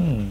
Hmm.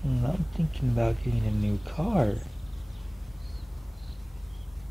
Hmm, I'm thinking about getting a new car.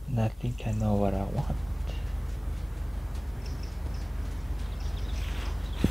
And I think I know what I want.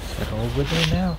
Set over there now.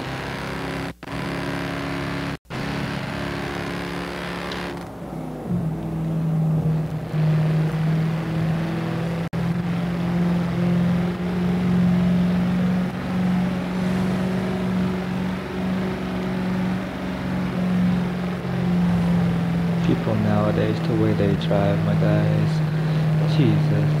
Nowadays the way they drive, my guys. Jesus.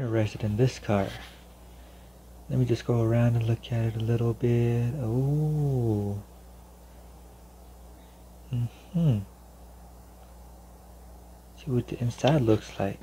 Interested in this car. Let me just go around and look at it a little bit. Oh. Mm-hmm. See what the inside looks like.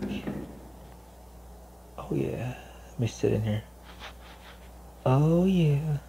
Oh yeah. Let me sit in here. Oh yeah.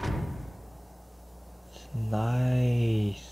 It's nice.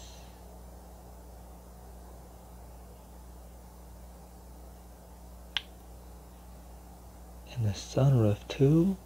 Sunroof too?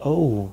Oh.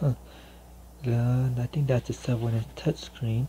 Huh. Uh, I think that's 7 inch touchscreen.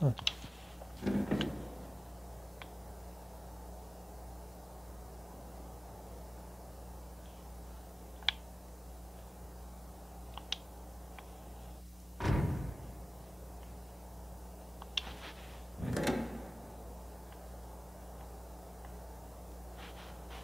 Huh.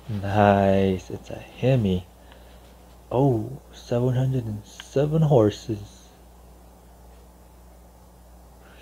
Nice, it's a Hemi. Oh, 707 horses.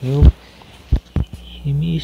Hemi, Hemi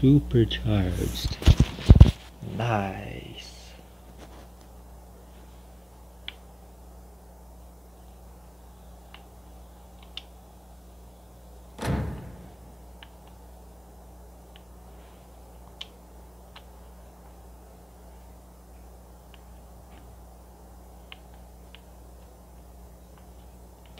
supercharged. Nice.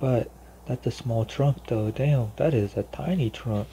But that's a small trunk though. Damn, that is a tiny trunk.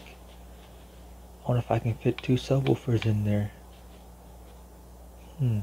I wonder if I can fit two subwoofers in there. Hmm.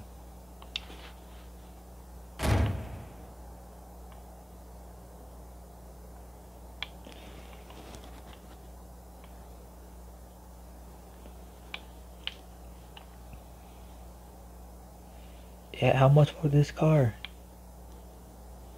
Yeah, how much for this car?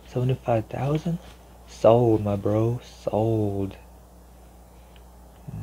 75,000? Sold, my bro. Sold.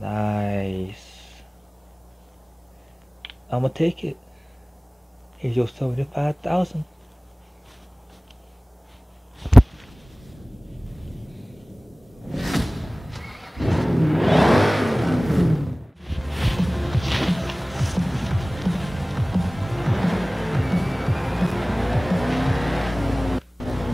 Nice. I'm gonna take it. Here's your 75,000.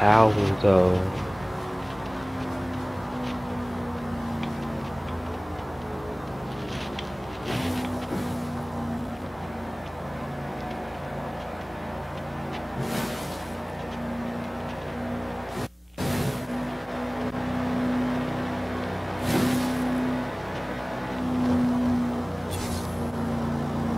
Power though.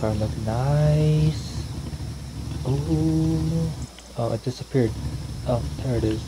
Car look nice. Ooh. Oh, it disappeared. Oh, there it is.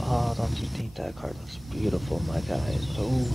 Oh, don't you think that car looks beautiful, my guys? Oh.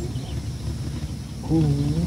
Ooh.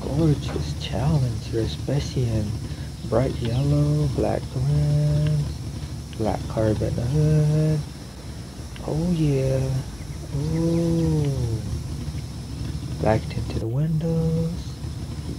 Gorgeous Challenger, especially in bright yellow, black rims, black carbon hood. Oh yeah. Ooh. Black the windows.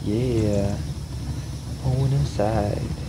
Yeah. Going inside.